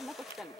あ来たね。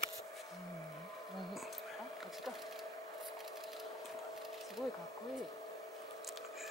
うん。あ、来た。すごいかっこいい。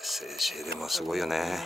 静もすごいよね。